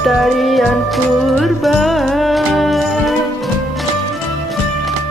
tarian kurban.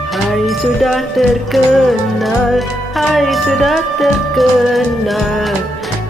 Hai sudah terkenal Hai sudah terkenal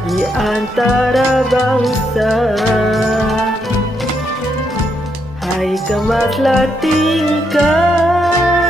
Di antara bangsa. Hai kemaslah tingkah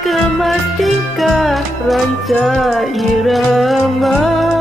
Kemas tingkah Rancak irama.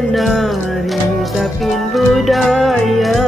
Menari sapin budaya.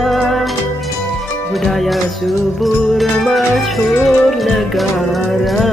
Budaya subur masyhur negara.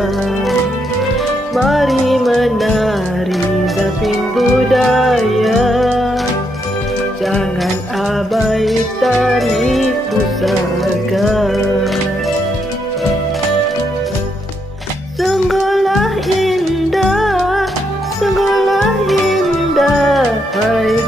Mari menari zapin budaya. Jangan abai tari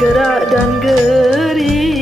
Gerak dan geri.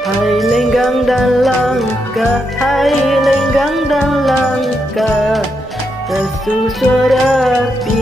Hai lenggang dan langkah, hai lenggang dan langkah. Tersusun rapi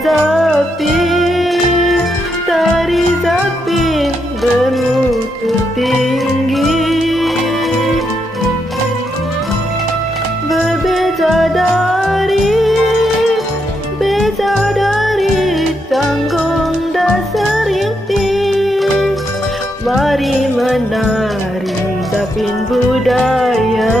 Mari menari zapin budaya.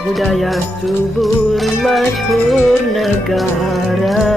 Budaya subur masyhur negara.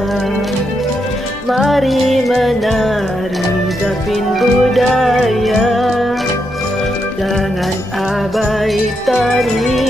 Mari menari zapin budaya. Jangan abai tari pusaka